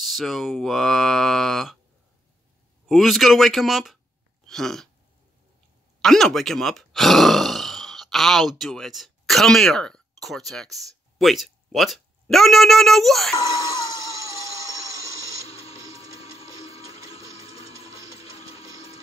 So, uh... Who's gonna wake him up? Huh. I'm not waking him up. I'll do it. Come here, Cortex. Wait, what? No, no, no, no, what?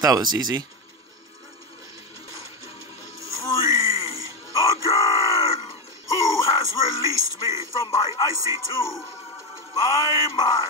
That was easy. Free again! Who has released me from my icy tomb? My.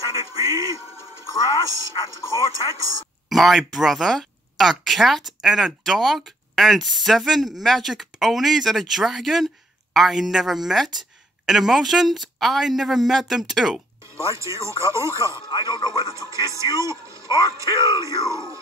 Can it be? Crash and Cortex? My brother? A cat and a dog? And seven magic ponies and a dragon I never met? And emotions I never met them too. Mighty Uka Uka! I don't know whether to kiss you or kill you!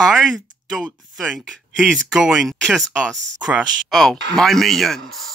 I don't think he's going to kiss us, Crash. Oh, my minions!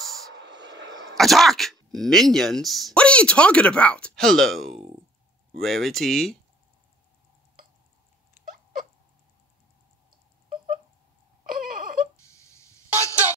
Attack! Minions? What are you talking about? Hello, Rarity.